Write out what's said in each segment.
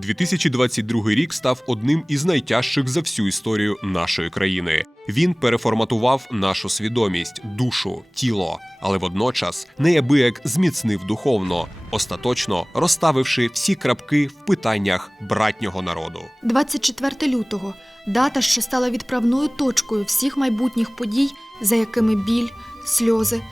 2022 рік став одним із найтяжчих за всю історію нашої країни. Він переформатував нашу свідомість, душу, тіло, але водночас неабияк зміцнив духовно, остаточно розставивши всі крапки в питаннях братнього народу. 24 лютого дата, що стала відправною точкою всіх майбутніх подій, за якими біль, сльози,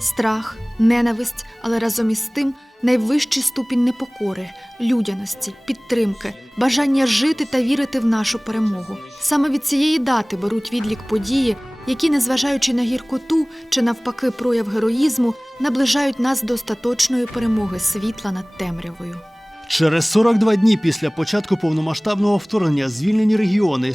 страх, ненависть, але разом із тим найвищий ступінь непокори, людяності, підтримки, бажання жити та вірити в нашу перемогу. Саме від цієї дати беруть відлік події, які, незважаючи на гіркоту чи навпаки прояв героїзму, наближають нас до остаточної перемоги світла над темрявою. Через 42 дні після початку повномасштабного вторгнення звільнені регіони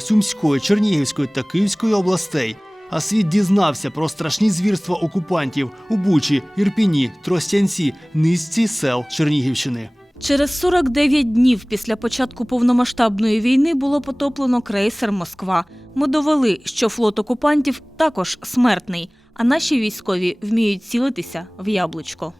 Сумської, Чернігівської та Київської областей. А світ дізнався про страшні звірства окупантів у Бучі, Ірпіні, Тростянці, низці сел Чернігівщини. Через 49 днів після початку повномасштабної війни було потоплено крейсер Москва. Ми довели, що флот окупантів також смертний, а наші військові вміють цілитися в яблучко.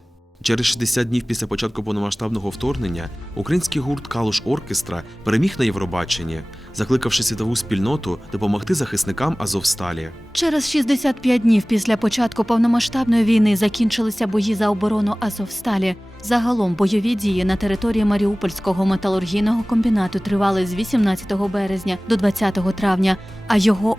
Через 60 днів після початку повномасштабного вторгнення український гурт Калуш Оркестра переміг на Євробаченні, закликавши світову спільноту допомогти захисникам Азовсталі. Через 65 днів після початку повномасштабної війни закінчилися бої за оборону Азовсталі. Загалом бойові дії на території Маріупольського металургійного комбінату тривали з 18 березня до 20 травня, а його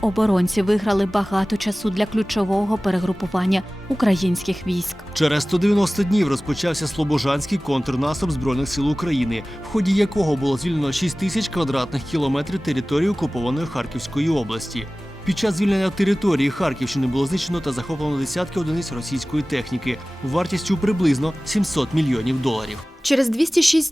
оборонці виграли багато часу для ключового перегрупування українських військ. Через 190 днів розпочався Слобожанський контрнаступ Збройних сил України, в ході якого було звільнено 6 тисяч квадратних кілометрів території окупованої Харківської області. Під час звільнення території Харківщини було знищено та захоплено десятки одиниць російської техніки вартістю приблизно 700 мільйонів доларів. Через 206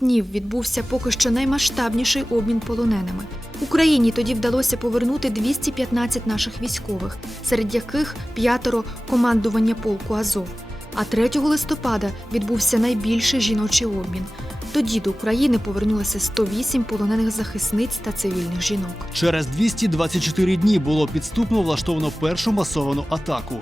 днів відбувся поки що наймасштабніший обмін полоненими. Україні тоді вдалося повернути 215 наших військових, серед яких п'ятеро командування полку Азов. А 3 листопада відбувся найбільший жіночий обмін. Тоді до України повернулося 108 полонених захисниць та цивільних жінок. Через 224 дні було підступно влаштовано першу масовану атаку.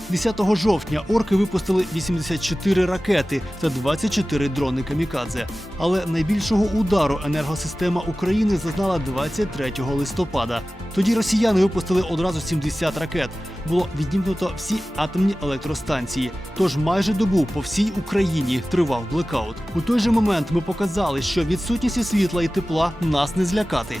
10 жовтня орки випустили 84 ракети та 24 дрони камікадзе. Але найбільшого удару енергосистема України зазнала 23 листопада. Тоді росіяни випустили одразу 70 ракет. Було віднімкнуто всі атомні електростанції. Тож майже добу по всій Україні тривав блекаут. У той же момент ми показали, що відсутністю світла і тепла нас не злякати.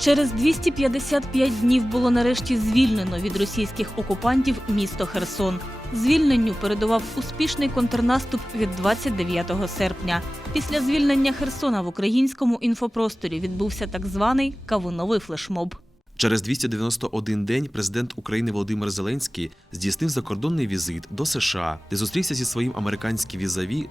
Через 255 днів було нарешті звільнено від російських окупантів місто Херсон. Звільненню передував успішний контрнаступ від 29 серпня. Після звільнення Херсона в українському інфопросторі відбувся так званий кавуновий флешмоб. Через 291 день президент України Володимир Зеленський здійснив закордонний візит до США, де зустрівся зі своїм американським візаві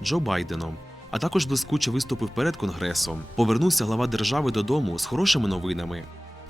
Джо Байденом. А також блискуче виступив перед конгресом. Повернувся глава держави додому з хорошими новинами.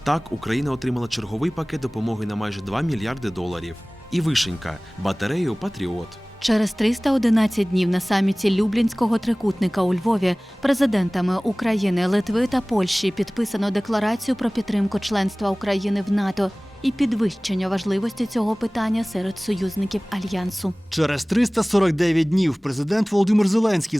Так, Україна отримала черговий пакет допомоги на майже 2 мільярди доларів. І вишенька батарею Патріот. Через 311 днів на саміті Люблінського трикутника у Львові президентами України, Литви та Польщі підписано декларацію про підтримку членства України в НАТО і підвищення важливості цього питання серед союзників альянсу. Через 349 днів президент Володимир Зеленський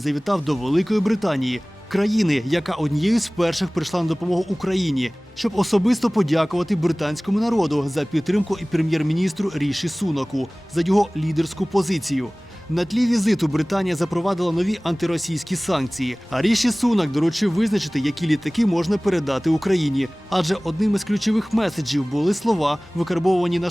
завітав до Великої Британії, країни, яка однією з перших прийшла на допомогу Україні, щоб особисто подякувати британському народу за підтримку і прем'єр-міністру Ріші Сунаку за його лідерську позицію. На тлі візиту Британія запровадила нові антиросійські санкції. А Ріші Сунак доручив визначити, які літаки можна передати Україні. Адже одним із ключових меседжів були слова, викарбовані на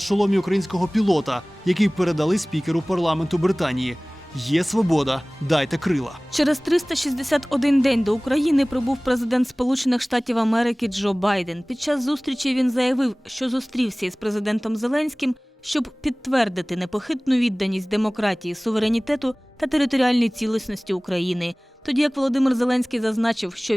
шоломі українського пілота, який передали спікеру парламенту Британії. Є свобода, дайте крила. Через 361 день до України прибув президент Сполучених Штатів Америки Джо Байден. Під час зустрічі він заявив, що зустрівся із президентом Зеленським, щоб підтвердити непохитну відданість демократії, суверенітету та територіальній цілісності України. Тоді як Володимир Зеленський зазначив, що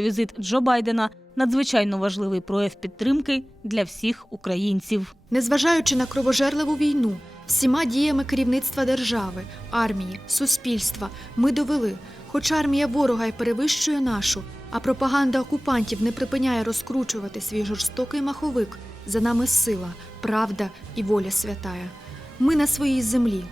візит Джо Байдена надзвичайно важливий прояв підтримки для всіх українців. Незважаючи на кровожерливу війну, всіма діями керівництва держави, армії, суспільства ми довели, хоч армія ворога й перевищує нашу, а пропаганда окупантів не припиняє розкручувати свій жорстокий маховик. За нами сила, правда і воля святая. Ми на своїй землі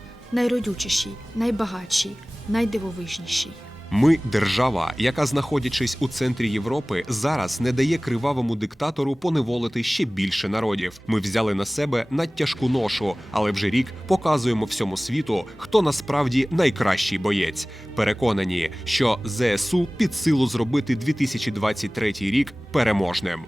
найродючішій, найбагатшій, найдивовижнішій. Ми держава, яка, знаходячись у центрі Європи, зараз не дає кривавому диктатору поневолити ще більше народів. Ми взяли на себе надтяжку ношу, але вже рік показуємо всьому світу, хто насправді найкращий боєць. Переконані, що ЗСУ під силу зробити 2023 рік переможним.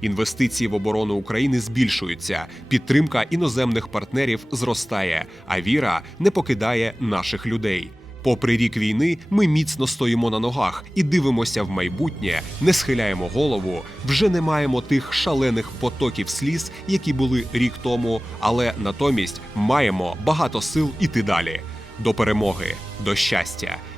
Інвестиції в оборону України збільшуються, підтримка іноземних партнерів зростає, а віра не покидає наших людей. Попри рік війни, ми міцно стоїмо на ногах і дивимося в майбутнє, не схиляємо голову, вже не маємо тих шалених потоків сліз, які були рік тому, але натомість маємо багато сил іти далі. До перемоги, до щастя,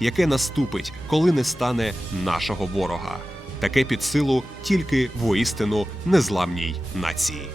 яке наступить, коли не стане нашого ворога. Таке під силу тільки воістину незламній нації.